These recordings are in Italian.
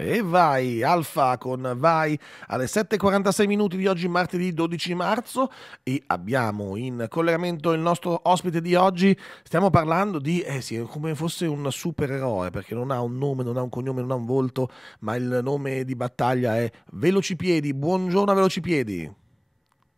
E vai, Alfa con Vai alle 7.46 minuti di oggi, martedì 12 marzo e abbiamo in collegamento il nostro ospite di oggi. Stiamo parlando di, eh sì, come fosse un supereroe perché non ha un nome, non ha un cognome, non ha un volto, ma il nome di battaglia è Velocipiedi. Buongiorno Velocipiedi.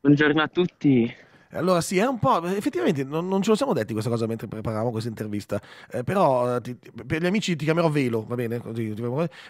Buongiorno a tutti. Allora sì, è un po', effettivamente non, non ce lo siamo detti questa cosa mentre preparavamo questa intervista, eh, però eh, ti, per gli amici ti chiamerò Velo, va bene? Così,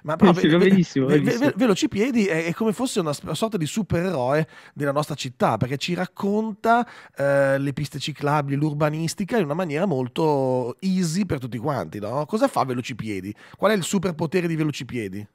ma però, ve, benissimo, ve, ve, Velocipiedi è, è, come fosse una sorta di supereroe della nostra città, perché ci racconta eh, le piste ciclabili, l'urbanistica in una maniera molto easy per tutti quanti, no? Cosa fa Velocipiedi? Qual è il superpotere di Velocipiedi?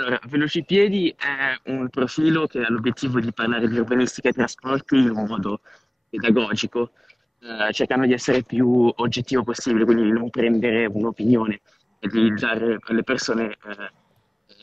Allora, Velocipiedi è un profilo che ha l'obiettivo di parlare di urbanistica e trasporti in un modo pedagogico, eh, cercando di essere più oggettivo possibile, quindi di non prendere un'opinione e di dare alle persone eh,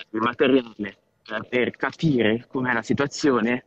il materiale eh, per capire com'è la situazione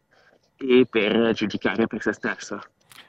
e per giudicare per se stesso.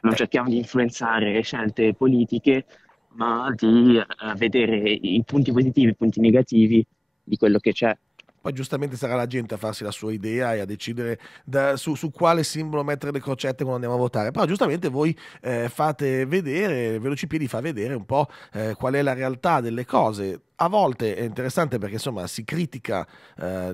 Non cerchiamo di influenzare scelte politiche, ma di eh, vedere i punti positivi e i punti negativi di quello che c'è. Poi giustamente sarà la gente a farsi la sua idea e a decidere da, su, su, quale simbolo mettere le crocette quando andiamo a votare. Però giustamente voi eh, fate vedere, Velocipiedi fa vedere un po' eh, qual è la realtà delle cose a volte è interessante perché insomma si critica eh,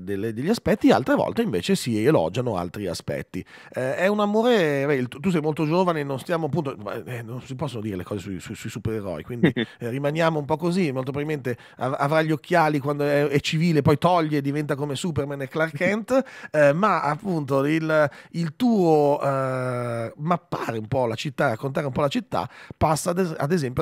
delle, degli aspetti, altre volte invece si elogiano altri aspetti. Eh, è un amore, tu sei molto giovane, non stiamo appunto, eh, non si possono dire le cose sui, sui, sui supereroi, quindi eh, rimaniamo un po' così, molto probabilmente av- avrà gli occhiali quando è, è, civile, poi toglie e diventa come Superman e Clark Kent, eh, ma appunto il, il tuo eh, mappare un po' la città, raccontare un po' la città, passa ad, ad esempio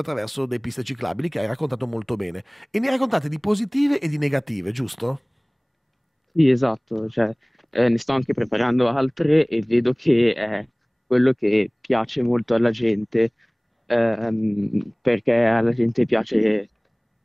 attraverso delle piste ciclabili che hai raccontato molto bene. E ne raccontate di positive e di negative, giusto? Sì, esatto, cioè, eh, ne sto anche preparando altre e vedo che è quello che piace molto alla gente, ehm, perché alla gente piace,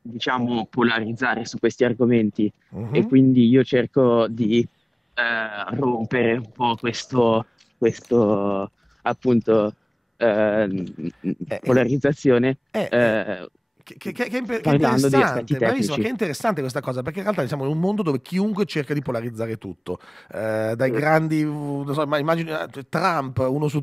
diciamo, polarizzare su questi argomenti e Mhm. quindi io cerco di eh, rompere un po' questo, questo appunto, ehm, Eh, eh, polarizzazione eh, eh, Che, che- che- che interessante, bravissimo, che è interessante questa cosa, perché in realtà siamo in un mondo dove chiunque cerca di polarizzare tutto, Eh, dai grandi, non so, ma immagini eh, Trump, uno su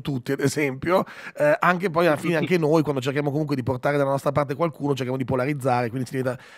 tutti ad esempio, eh, anche poi alla fine anche noi quando cerchiamo comunque di portare dalla nostra parte qualcuno, cerchiamo di polarizzare, quindi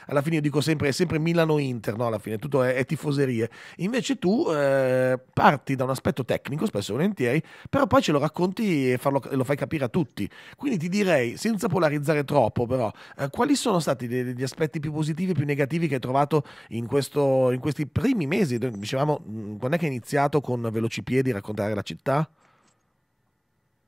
alla fine io dico sempre, è sempre Milano-Inter, no? Alla fine tutto è, è tifoserie. Invece tu eh, parti da un aspetto tecnico, spesso e volentieri, però poi ce lo racconti e farlo- e lo fai capire a tutti. Quindi ti direi, senza polarizzare troppo però, eh, quali sono stati degli aspetti più positivi e più negativi che hai trovato in, questo- in questi primi mesi? Dicevamo, quando è che hai iniziato con Velocipiedi a raccontare la città?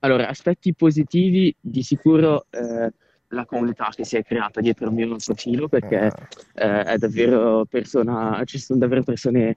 Allora, aspetti positivi, di sicuro eh, la comunità che si è creata dietro il mio profilo, perché Ah, eh, è davvero persona, ci sono davvero persone eh,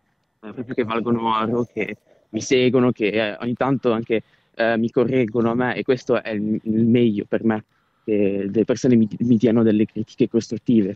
proprio che valgono oro, che mi seguono, che eh, ogni tanto anche eh, mi correggono a me e questo è il, il meglio per me, che le persone mi, mi diano delle critiche costruttive.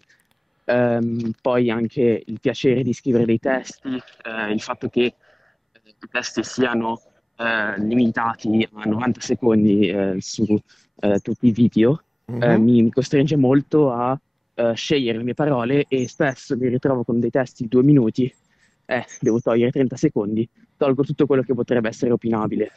Ehm, poi anche il piacere di scrivere dei testi, eh, il fatto che eh, i testi siano eh, limitati a 90 secondi eh, su tutti i video, mhm. mi, mi costringe molto a scegliere le mie parole e spesso mi ritrovo con dei testi di due minuti, eh, devo togliere 30 secondi, tolgo tutto quello che potrebbe essere opinabile,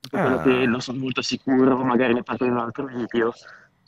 tutto quello che Ah. non sono molto sicuro, magari ne parlo in un altro video,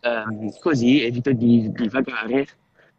ehm, così evito di divagare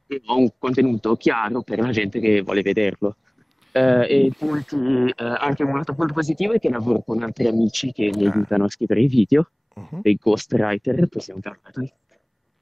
e ho un contenuto chiaro per la gente che vuole vederlo. Eh, e punti, eh, anche un altro punto positivo è che lavoro con altri amici che mi Ah. aiutano a scrivere i video, Mhm. dei ghostwriter, possiamo chiamarli.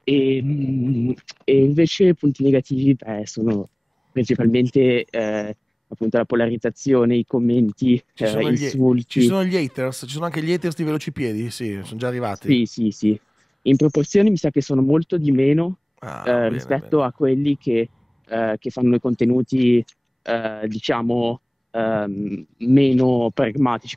E, mm, e invece punti negativi, beh, sono principalmente eh, appunto la polarizzazione, i commenti, Ci eh, sono gli, ci sono gli haters, ci sono anche gli haters di Velocipiedi, sì, sono già arrivati. Sì, sì, sì. In proporzione mi sa che sono molto di meno Ah, eh, bene, rispetto bene. a quelli che, eh, che fanno i contenuti, eh, diciamo, ehm, meno pragmatici,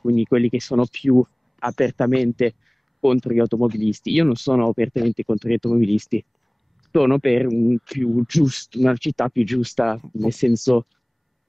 quindi quelli che sono più apertamente contro gli automobilisti. Io non sono apertamente contro gli automobilisti, sono per un più giusto, una città più giusta, nel senso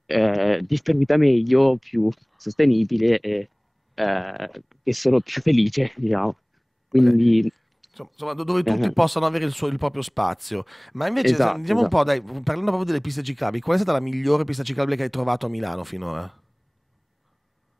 eh, distribuita meglio, più sostenibile e eh, che sono più felice, diciamo. Quindi Insomma, dove tutti possano avere il, suo, il proprio spazio. Ma invece, Esatto, andiamo un esatto. po', dai, parlando proprio delle piste ciclabili, qual è stata la migliore pista ciclabile che hai trovato a Milano finora?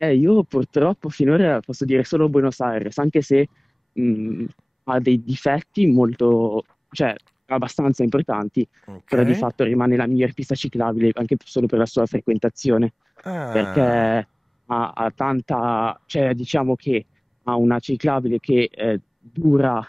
Eh, io purtroppo finora posso dire solo Buenos Aires, anche se mh, ha dei difetti molto, cioè abbastanza importanti, Ok. però di fatto rimane la miglior pista ciclabile anche solo per la sua frequentazione, perché Ah, ha, ha tanta, cioè diciamo che ha una ciclabile che eh, dura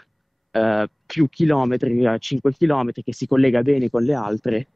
eh, più chilometri, a 5 chilometri, che si collega bene con le altre.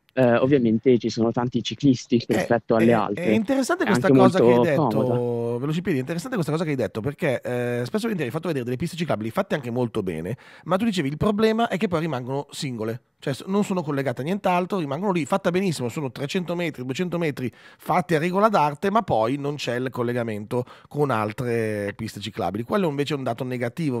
Eh, ovviamente ci sono tanti ciclisti È, rispetto alle è- è altre, interessante è questa cosa che hai molto comoda. detto, Velocipiedi, è interessante questa cosa che hai detto perché eh, spesso hai fatto vedere delle piste ciclabili fatte anche molto bene, ma tu dicevi il problema è che poi rimangono singole, cioè non sono collegate a nient'altro, rimangono lì, fatta benissimo, sono 300 metri, 200 metri fatti a regola d'arte, ma poi non c'è il collegamento con altre piste ciclabili. Quello invece è un dato negativo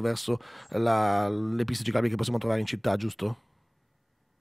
verso la- le piste ciclabili che possiamo trovare in città, giusto?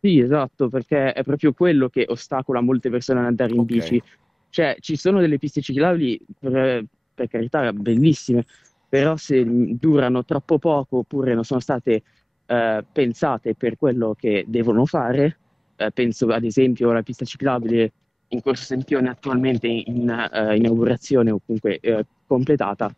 Sì, esatto, perché è proprio quello che ostacola molte persone ad andare in Ok, bici. Cioè, ci sono delle piste ciclabili, per, per carità, bellissime, però se durano troppo poco oppure non sono state eh, pensate per quello che devono fare, eh, penso ad esempio alla pista ciclabile in Corso Sempione attualmente in eh, inaugurazione o comunque eh, completata,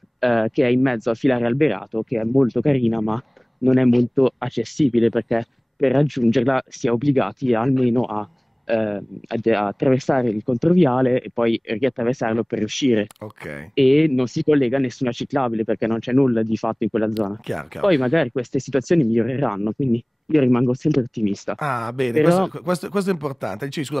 eh, che è in mezzo al filare alberato, che è molto carina, ma non è molto accessibile perché per raggiungerla si è obbligati almeno a, eh, ad- a attraversare il controviale e poi riattraversarlo per uscire. ok, E non si collega a nessuna ciclabile perché non c'è nulla di fatto in quella zona. chiaro, chiaro. Poi magari queste situazioni miglioreranno, quindi io rimango sempre ottimista. Ah, bene, Però questo, questo- questo è importante. Dicevi, scusa,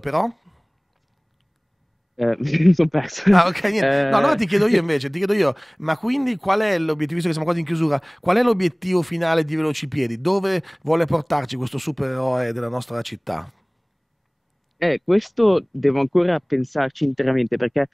però? Eh, mi sono perso. Ah, ok, niente. No, allora Eh, ti chiedo io invece, ti chiedo io, ma quindi qual è l'obiettivo, visto che siamo quasi in chiusura, qual è l'obiettivo finale di Velocipiedi? Dove vuole portarci questo supereroe della nostra città? Eh, questo devo ancora pensarci interamente perché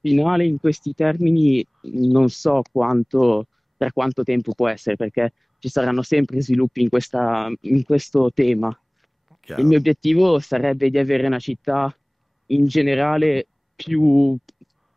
finale in questi termini non so quanto, per quanto tempo può essere, perché ci saranno sempre sviluppi in questa- in questo tema. Il Chiaro. mio obiettivo sarebbe di avere una città in generale più,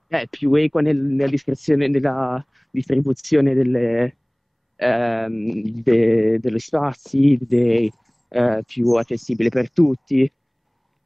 eh, più equa nel- nella discrezione- nella distribuzione delle, ehm, de- degli spazi, dei, eh, più accessibile per tutti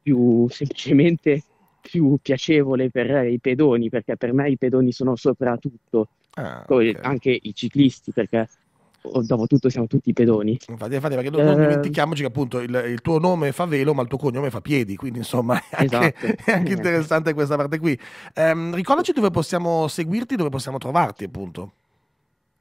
più semplicemente più piacevole per i pedoni, perché per me i pedoni sono sopra tutto, Ah, poi ok. anche i ciclisti, perché dopo tutto siamo tutti pedoni. Infatti, infatti, perché non, non Eh, dimentichiamoci che appunto il, il tuo nome fa velo, ma il tuo cognome fa piedi, quindi insomma è anche, esatto. è anche interessante questa parte qui. Ehm, ricordaci dove possiamo seguirti, dove possiamo trovarti, appunto.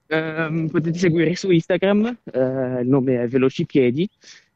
Ehm, potete seguire su Instagram, eh, il nome è Velocipiedi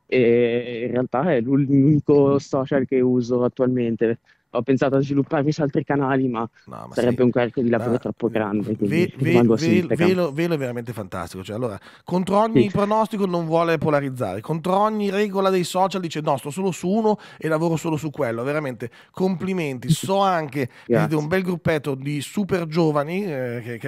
e in realtà è l'unico social che uso attualmente. Ho pensato a svilupparmi su altri canali, ma No, ma sarebbe sì. un carico di lavoro Ma troppo grande, ve- ve- ve- velo, velo è veramente fantastico. Cioè, allora, contro ogni Sì, pronostico non vuole polarizzare, contro ogni regola dei social dice no, sto solo su uno e lavoro solo su quello. Veramente complimenti. So anche che siete un bel gruppetto di super giovani eh, che, che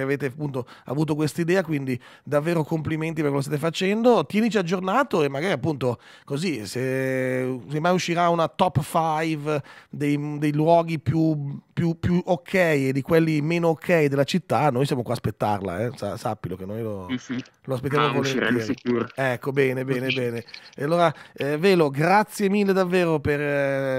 avete appunto avuto questa idea, quindi davvero complimenti per quello che state facendo. Tienici aggiornato e magari appunto così, se, se mai uscirà una top 5 dei, dei luoghi più, più, più ok e di quelli meno ok della città, noi siamo qua a aspettarla, eh. Sa- sappilo che noi lo. Sì, sì. lo aspettiamo Ah, volentieri. Ecco, bene, bene, bene. E allora, eh, Velo, grazie mille davvero per eh,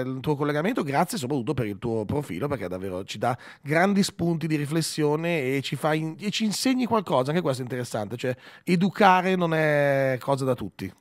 il tuo collegamento, grazie soprattutto per il tuo profilo, perché davvero ci dà grandi spunti di riflessione e ci, fa in- e ci insegni qualcosa, anche questo è interessante, cioè educare non è cosa da tutti.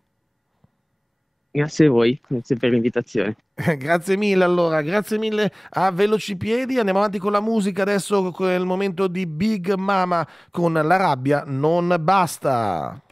Grazie a voi, grazie per l'invitazione. Grazie mille allora, grazie mille a Velocipiedi. Andiamo avanti con la musica adesso, con il momento di Big Mama con La rabbia non basta.